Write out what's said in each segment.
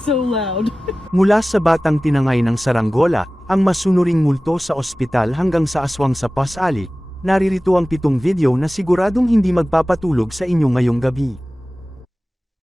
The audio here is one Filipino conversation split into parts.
So loud. Mula sa batang tinangay ng saranggola, ang masunuring multo sa ospital hanggang sa aswang sa pasali, naririto ang pitong video na siguradong hindi magpapatulog sa inyo ngayong gabi.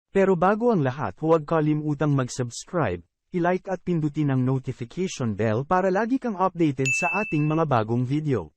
Pero bago ang lahat huwag kalimutang mag-subscribe, i-like at pindutin ang notification bell para lagi kang updated sa ating mga bagong video.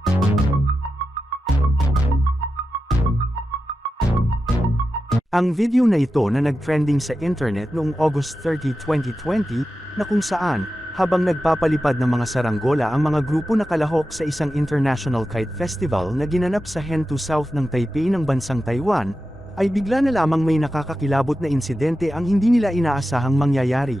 Ang video na ito na nag-trending sa internet noong August 30, 2020, na kung saan, habang nagpapalipad ng mga saranggola ang mga grupo na kalahok sa isang International Kite Festival na ginanap sa Hento South ng Taipei ng bansang Taiwan, ay bigla na lamang may nakakakilabot na insidente ang hindi nila inaasahang mangyayari.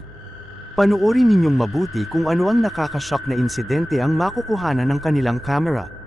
Panoorin ninyong mabuti kung ano ang nakakashock na insidente ang makukuhanan ng kanilang camera.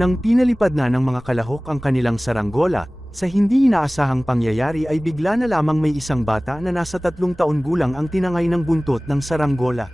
Nang pinalipad na ng mga kalahok ang kanilang saranggola, sa hindi inaasahang pangyayari ay bigla na lamang may isang bata na nasa tatlong taon gulang ang tinangay ng buntot ng saranggola.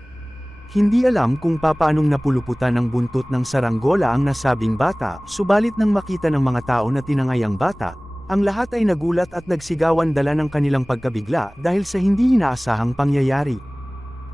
Hindi alam kung papaanong napuluputan ng buntot ng saranggola ang nasabing bata, subalit nang makita ng mga tao na tinangay ang bata, ang lahat ay nagulat at nagsigawan dala ng kanilang pagkabigla dahil sa hindi inaasahang pangyayari.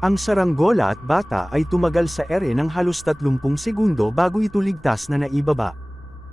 Ang saranggola at bata ay tumagal sa ere ng halos 30 segundo bago ito ligtas na naibaba.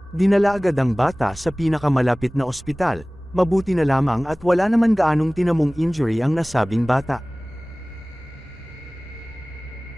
Dinala agad ang bata sa pinakamalapit na ospital, mabuti na lamang at wala naman gaanong tinamong injury ang nasabing bata.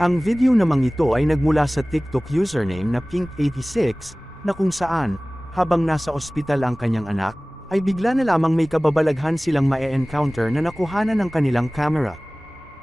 Ang video namang ito ay nagmula sa TikTok username na Pink86, na kung saan, habang nasa ospital ang kanyang anak, ay bigla na lamang may kababalaghan silang mae-encounter na nakuhanan ng kanilang camera.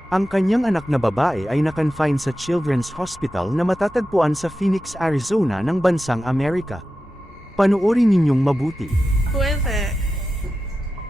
Ang kanyang anak na babae ay nakonfine sa Children's Hospital na matatagpuan sa Phoenix, Arizona ng bansang Amerika. Panoorin ninyong mabuti. Who is it?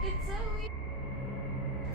It's so weird.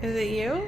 Is it you?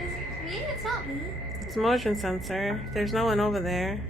Is it me? It's not me. It's motion sensor. There's no one over there.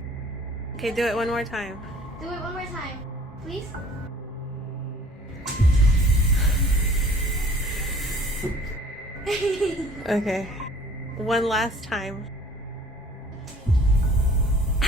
Okay, do it one more time. Do it one more time, please. Okay. One last time.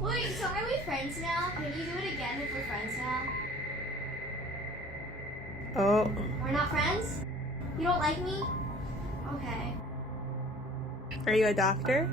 Wait, so are we friends now? Can you do it again if we're friends now? Oh. We're not friends? You don't like me? Okay. Are you a doctor?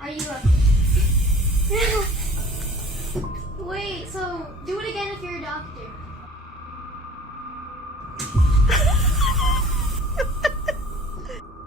Are you a. Wait, so do it again if you're a doctor.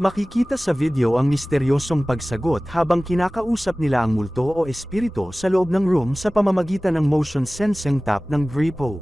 Makikita sa video ang misteryosong pagsagot habang kinakausap nila ang multo o espiritu sa loob ng room sa pamamagitan ng motion sensing tap ng Gripo.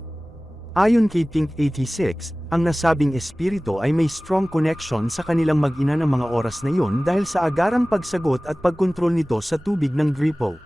Ayon kay Pink86, ang nasabing espiritu ay may strong connection sa kanilang mag-ina ng mga oras na iyon dahil sa agarang pagsagot at pagkontrol nito sa tubig ng Gripo.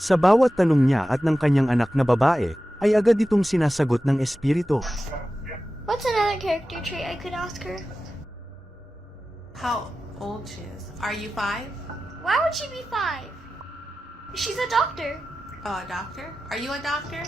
Sa bawat tanong niya at ng kanyang anak na babae, ay agad itong sinasagot ng espiritu. What's another character trait I could ask her? How old she is? Are you five? Why would she be five? She's a doctor. Oh, a doctor? Are you a doctor?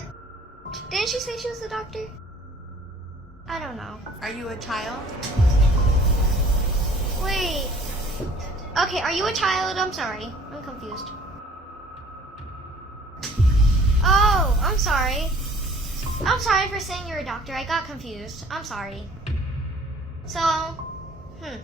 Didn't she say she was a doctor? I don't know. Are you a child? Wait. Okay, are you a child? I'm sorry. I'm confused. Oh! Oh, I'm sorry. I'm sorry for saying you're a doctor. I got confused. I'm sorry. So, hmm.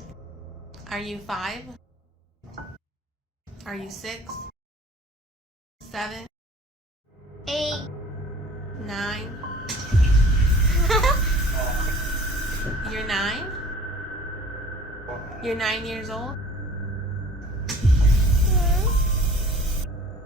Are you five? Are you six? Seven? Eight. Nine? You're nine? You're nine years old?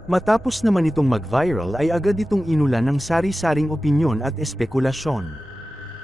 Matapos naman itong mag-viral ay agad itong inulan ng sari-saring opinyon at espekulasyon.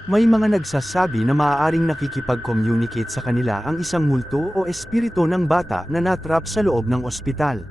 May mga nagsasabi na maaaring nakikipag-communicate sa kanila ang isang multo o espiritu ng bata na natrap sa loob ng ospital.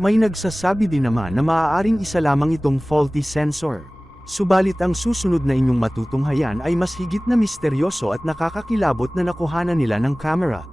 May nagsasabi din naman na maaaring isa lamang itong faulty sensor. Subalit ang susunod na inyong matutunghayan ay mas higit na misteryoso at nakakakilabot na nakuhanan nila ng camera.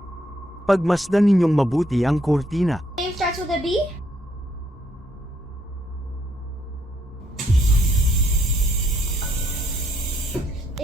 Pagmasdan ninyong mabuti ang kurtina. Name starts with a B?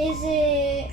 Is it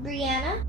Brianna?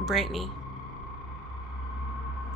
Brittany.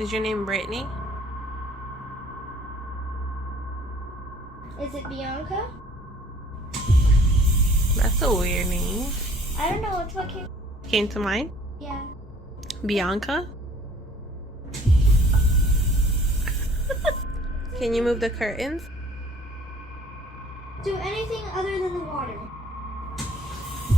Is your name Brittany? Is it Bianca? That's a weird name. I don't know. It's what came. Came to mind? Yeah. Bianca? Can you move the curtains? Do anything other than the water.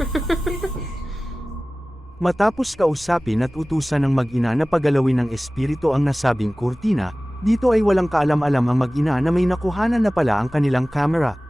Matapos kausapin at utusan ng mag-ina na pagalawin ng espiritu ang nasabing kurtina, dito ay walang kaalam-alam ang mag-ina na may nakuhanan na pala ang kanilang camera.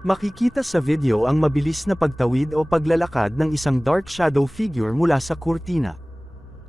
Makikita sa video ang mabilis na pagtawid o paglalakad ng isang dark shadow figure mula sa kurtina.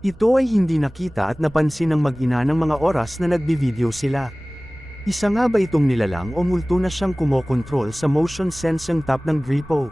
Ito ay hindi nakita at napansin ng mag-ina ng mga oras na nagbi-video sila. Isa nga ba itong nilalang o multo na siyang kumokontrol sa motion sensing top ng gripo?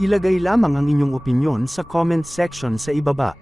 Ilagay lamang ang inyong opinyon sa comment section sa ibaba.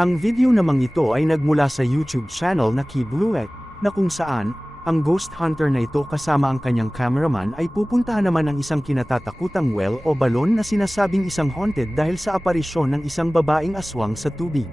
Ang video namang ito ay nagmula sa YouTube channel na Kibluet, na kung saan, ang ghost hunter na ito kasama ang kanyang cameraman ay pupuntahan naman ng isang kinatatakutang well o balon na sinasabing isang haunted dahil sa aparisyon ng isang babaeng aswang sa tubig.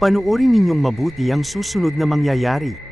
Panuorin ninyong mabuti ang susunod na mangyayari.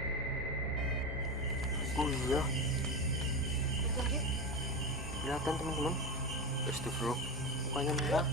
Astagfirullah. Mukanya merah.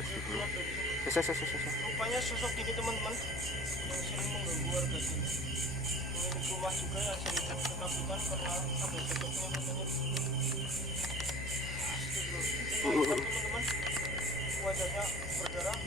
Astagfirullah. Sesa, sesa, sesa. Rupanya sosok ini teman-teman yang sering mengganggu warga sini. Pemilik rumah juga yang sering ketakutan karena ada sosoknya katanya. Astagfirullah. teman-teman. Wajahnya berdarah.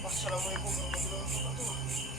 Assalamualaikum warahmatullahi wabarakatuh.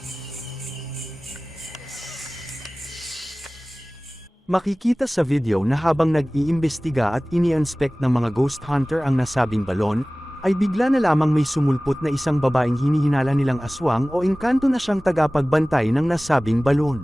Makikita sa video na habang nag-iimbestiga at ini-inspect ng mga ghost hunter ang nasabing balon, ay bigla na lamang may sumulpot na isang babaeng hinihinala nilang aswang o engkanto na siyang tagapagbantay ng nasabing balon.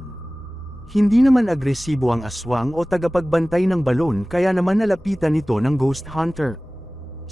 Hindi naman agresibo ang aswang o tagapagbantay ng balon kaya naman nalapitan ito ng ghost hunter.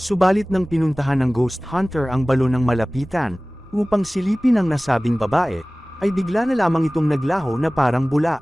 Subalit nang pinuntahan ng ghost hunter ang balon ng malapitan, upang silipin ang nasabing babae, ay bigla na lamang itong naglaho na parang bula.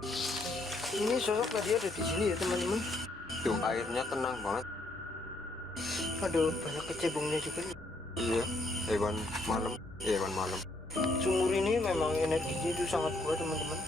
Ini sosok tadi ada di sini ya teman-teman. Tuh airnya tenang banget. Ada banyak kecebongnya juga. nih. Iya. Hewan malam. Hewan malam. Sumur ini memang energinya itu sangat kuat teman-teman.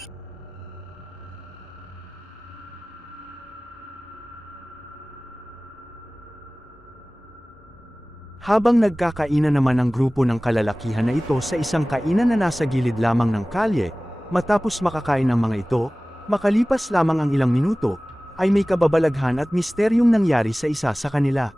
Habang nagkakainan naman ang grupo ng kalalakihan na ito sa isang kainan na nasa gilid lamang ng kalye, matapos makakain ang mga ito, makalipas lamang ang ilang minuto, ay may kababalaghan at misteryong nangyari sa isa sa kanila.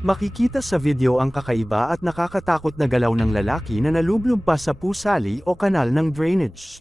Makikita sa video ang kakaiba at nakakatakot na galaw ng lalaki na nalublob pa sa pusali o kanal ng drainage.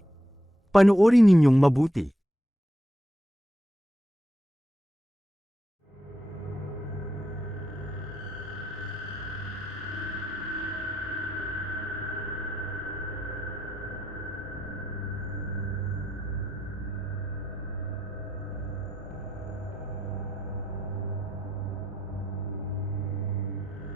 Panoorin ninyong mabuti.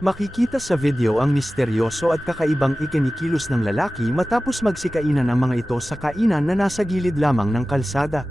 Makikita sa video ang misteryoso at kakaibang ikinikilos ng lalaki matapos magsikainan ang mga ito sa kainan na nasa gilid lamang ng kalsada.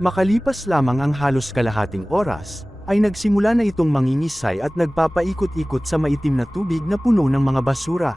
Makalipas lamang ang halos kalahating oras, ay nagsimula na itong mangingisay at nagpapaikot-ikot sa maitim na tubig na puno ng mga basura.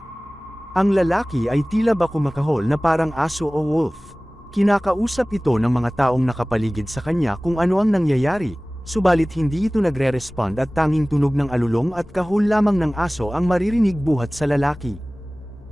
Ang lalaki ay tila ba kumakahol na parang aso o wolf. Kinakausap ito ng mga taong nakapaligid sa kanya kung ano ang nangyayari, subalit hindi ito nagre-respond at tanging tunog ng alulong at kahol lamang ng aso ang maririnig buhat sa lalaki.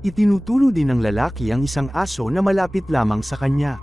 Itinutulo din ng lalaki ang isang aso na malapit lamang sa kanya.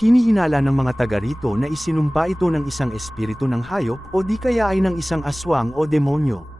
Hinihinala ng mga taga rito na isinumpa ito ng isang espiritu ng hayop o di kaya ay ng isang aswang o demonyo.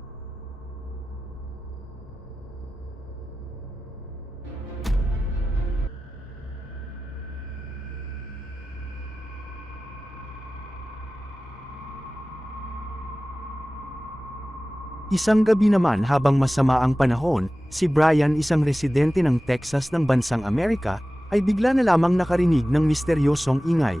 Isang gabi naman habang masama ang panahon, si Brian isang residente ng Texas ng bansang Amerika, ay bigla na lamang nakarinig ng misteryosong ingay.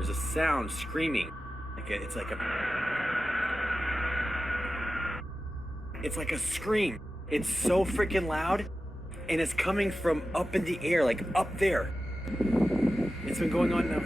There's a sound screaming. Like a, it's like a. It's like a scream. It's so freaking loud, and it's coming from up in the air, like up there. It's been going on now.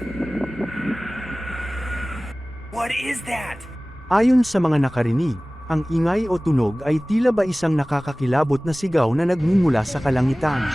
What is that? Ayon sa mga nakarinig, ang ingay o tunog ay tila ba isang nakakakilabot na sigaw na nagmumula sa kalangitan.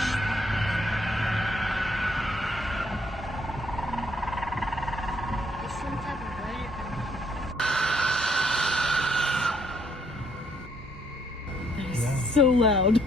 So loud.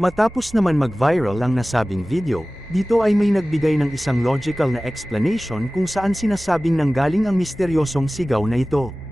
Matapos naman mag-viral ang nasabing video, dito ay may nagbigay ng isang logical na explanation kung saan sinasabing nanggaling ang misteryosong sigaw na ito.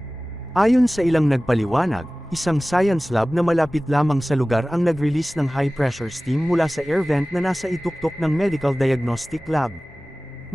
Ayon sa ilang nagpaliwanag, isang science lab na malapit lamang sa lugar ang nag-release ng high-pressure steam mula sa air vent na nasa ituktok ng medical diagnostic lab.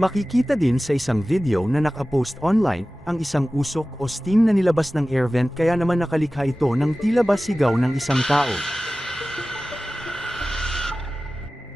Makikita din sa isang video na nakapost online, ang isang usok o steam na nilabas ng air vent kaya naman nakalikha ito ng tila ba sigaw ng isang tao.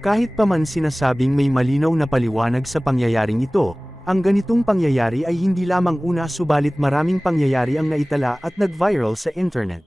Kahit pa man sinasabing may malinaw na paliwanag sa pangyayaring ito, ang ganitong pangyayari ay hindi lamang una subalit maraming pangyayari ang naitala at nag-viral sa internet.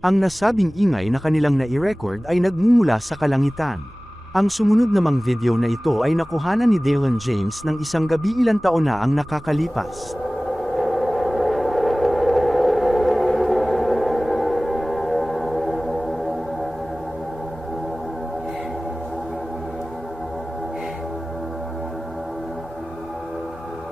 Ang nasabing ingay na kanilang nai-record ay nagmumula sa kalangitan. Ang sumunod namang video na ito ay nakuhanan ni Dalen James ng isang gabi ilang taon na ang nakakalipas.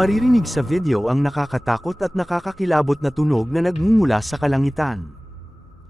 Maririnig sa video ang nakakatakot at nakakakilabot na tunog na nagmumula sa kalangitan.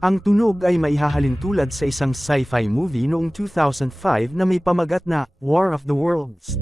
Ang tunog ay maihahalin tulad sa isang sci-fi movie noong 2005 na may pamagat na War of the Worlds.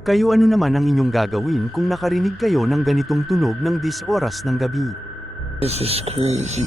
Kayo ano naman ang inyong gagawin kung nakarinig kayo ng ganitong tunog ng 10 oras ng gabi? This is crazy.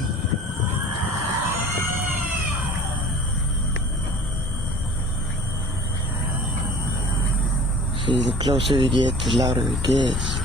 See, the closer you get, the louder it gets.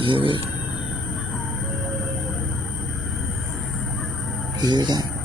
You hear it? You hear that?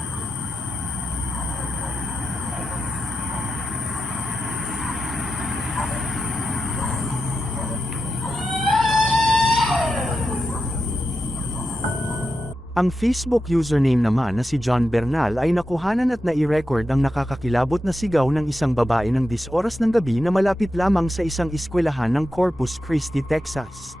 Ang Facebook username naman na si John Bernal ay nakuhanan at nai-record ang nakakakilabot na sigaw ng isang babae ng 10 oras ng gabi na malapit lamang sa isang eskwelahan ng Corpus Christi, Texas.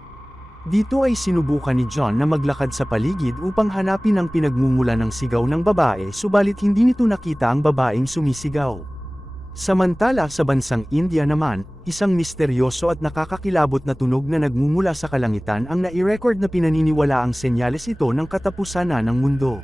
Dito ay sinubukan ni John na maglakad sa paligid upang hanapin ang pinagmumula ng sigaw ng babae subalit hindi nito nakita ang babaeng sumisigaw. Samantala sa bansang India naman, isang misteryoso at nakakakilabot na tunog na nagmumula sa kalangitan ang nai-record na pinaniniwala ang senyales ito ng katapusan ng mundo.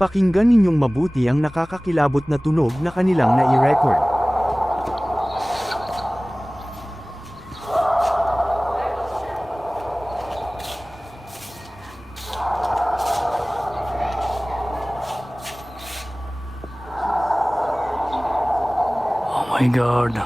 Pakinggan ninyong mabuti ang nakakakilabot na tunog na kanilang nai-record. My god.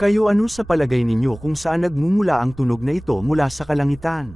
Kayo ano sa palagay ninyo kung saan nagmumula ang tunog na ito mula sa kalangitan?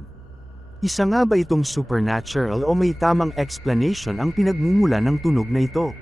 Isa nga ba itong supernatural o may tamang explanation ang pinagmumula ng tunog na ito?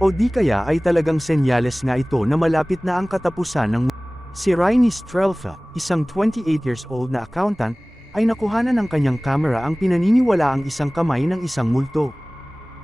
O di kaya ay talagang senyales nga ito na malapit na ang katapusan ng Si Rainy Strelfa, isang 28 years old na accountant, ay nakuhanan ng kanyang kamera ang pinaniniwala ang isang kamay ng isang multo.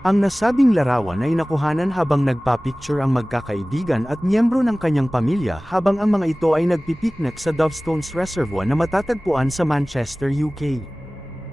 Ang nasabing larawan ay nakuhanan habang nagpa-picture ang magkakaibigan at miyembro ng kanyang pamilya habang ang mga ito ay nagpipiknik sa Dovestones Reservoir na matatagpuan sa Manchester, UK.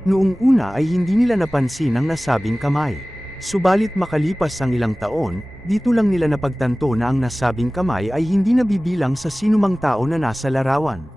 Noong una ay hindi nila napansin ang nasabing kamay. Subalit makalipas ang ilang taon, dito lang nila napagtanto na ang nasabing kamay ay hindi nabibilang sa sinumang tao na nasa larawan.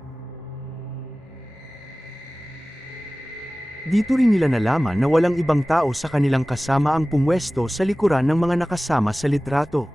Dito rin nila nalaman na walang ibang tao sa kanilang kasama ang pumwesto sa likuran ng mga nakasama sa litrato.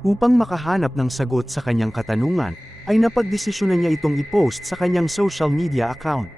Upang makahanap ng sagot sa kanyang katanungan, ay napagdesisyonan niya itong i-post sa kanyang social media account.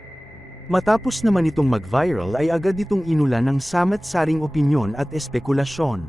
Matapos naman itong mag-viral ay agad itong inulan ng samat-saring opinyon at espekulasyon.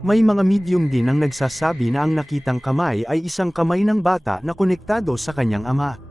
May mga medium din ang nagsasabi na ang nakitang kamay ay isang kamay ng bata na konektado sa kanyang ama.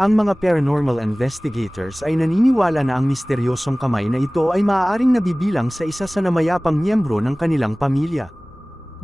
Ang mga paranormal investigators ay naniniwala na ang misteryosong kamay na ito ay maaaring nabibilang sa isa sa namayapang miyembro ng kanilang pamilya.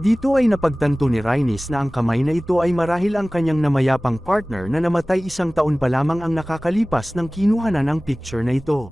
Dito ay napagtanto ni Rainis na ang kamay na ito ay marahil ang kanyang namayapang partner na namatay isang taon pa lamang ang nakakalipas ng kinuhanan ng picture na ito.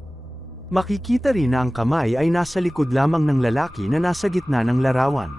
Makikita rin na ang kamay ay nasa likod lamang ng lalaki na nasa gitna ng larawan.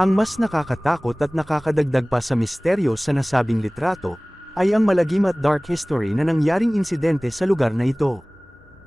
Ang mas nakakatakot at nakakadagdag pa sa misteryo sa nasabing litrato, ay ang malagim at dark history na nangyaring insidente sa lugar na ito.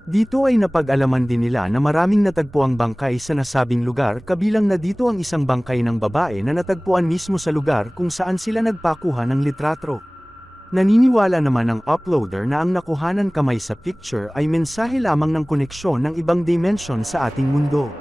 Dito ay napag-alaman din nila na maraming natagpuang bangkay sa nasabing lugar kabilang na dito ang isang bangkay ng babae na natagpuan mismo sa lugar kung saan sila nagpakuha ng litrato. Naniniwala naman ang uploader na ang nakuhanan kamay sa picture ay mensahe lamang ng koneksyon ng ibang dimension sa ating mundo.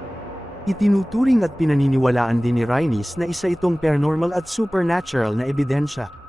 Itinuturing at pinaniniwalaan din ni Rainis na isa itong paranormal at supernatural na ebidensya.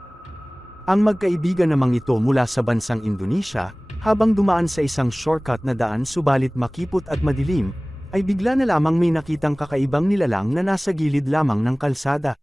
Ang magkaibigan namang ito mula sa bansang Indonesia, habang dumaan sa isang shortcut na daan subalit makipot at madilim, ay bigla na lamang may nakitang kakaibang nilalang na nasa gilid lamang ng kalsada.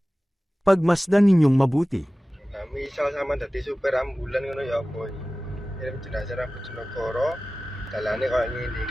Pagmasdan ninyong mabuti. Kami sama-sama dadi supir ambulan ngono ya apa. Kirim jenazah nang Bojonegoro, dalane koyo ngene.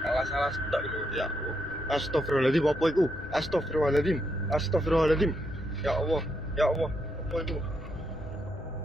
Salah-salah stok lho ya Allah. Astagfirullahaladzim apa iku? Astagfirullahaladzim. Astagfirullahaladzim. Ya Allah, ya Allah, apa iku?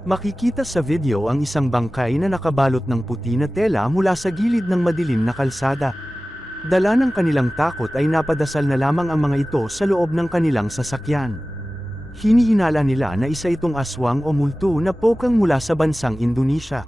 Makikita sa video ang isang bangkay na nakabalot ng puti na tela mula sa gilid ng madilim na kalsada. Dala ng kanilang takot ay napadasal na lamang ang mga ito sa loob ng kanilang sasakyan. Hinihinala nila na isa itong aswang o multo na pokang mula sa bansang Indonesia.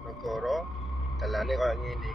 Negoro, dalane koyo ngene.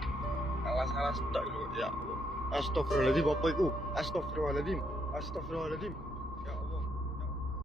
Salah-salah stok lho ya. Astagfirullahaladzim apa iku? Astagfirullahaladzim. Astagfirullahaladzim.